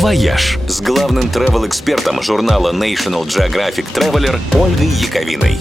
«Вояж» с главным travel-экспертом журнала National Geographic Traveler Ольгой Яковиной.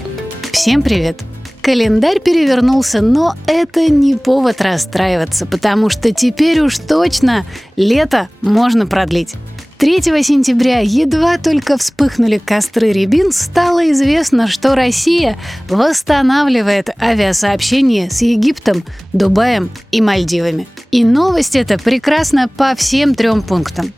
Всем привет! Календарь перевернулся, но это не повод расстраиваться, потому что теперь уж точно лето можно продлить. 3 сентября едва только вспыхнули костры рябин, стало известно, что Россия восстанавливает авиасообщение с Египтом, Дубаем и Мальдивами. И новость эта прекрасна по всем трем пунктам.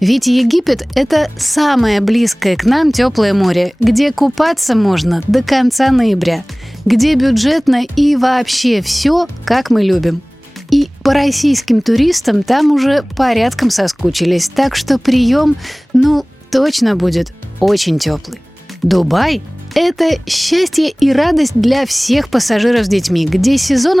Ведь Египет – это самое близкое к нам теплое море, где купаться можно до конца ноября, где бюджетно и вообще все, как мы любим. И по российским туристам там уже порядком соскучились, так что прием, ну, точно будет очень теплый. Дубай это счастье и радость для всех пассажиров с детьми, где сезон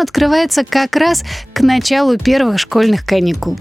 открывается как раз к началу первых школьных каникул.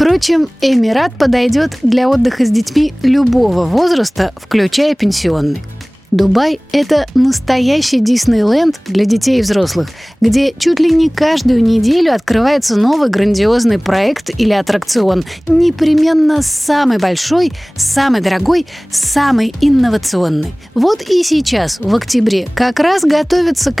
Впрочем, Эмират подойдет для отдыха с детьми любого возраста, включая пенсионный. Дубай – это настоящий Диснейленд для детей и взрослых, где чуть ли не каждую неделю открывается новый грандиозный проект или аттракцион, непременно самый большой, самый дорогой, самый инновационный. Вот и сейчас, в октябре, как раз готовится к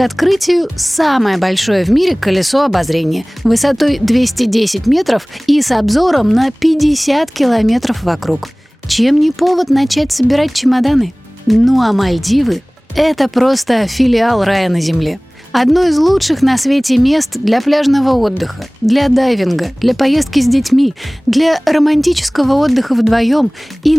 открытию самое большое в мире колесо обозрения высотой 210 метров и с обзором на 50 километров вокруг. Чем не повод начать собирать чемоданы? Ну а Мальдивы – это просто филиал рая на земле. Одно из лучших на свете мест для пляжного отдыха, для дайвинга, для поездки с детьми, для романтического отдыха вдвоем и,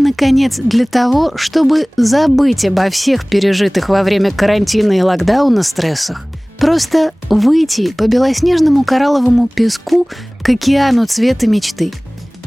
наконец, для того, чтобы забыть обо всех пережитых во время карантина и локдауна стрессах. Просто выйти по белоснежному коралловому песку к океану цвета мечты –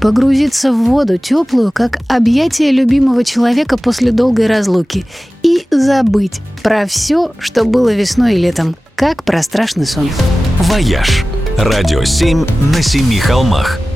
погрузиться в воду теплую, как объятие любимого человека после долгой разлуки, и забыть про все, что было весной и летом, как про страшный сон. «Вояж» – радио 7 на семи холмах –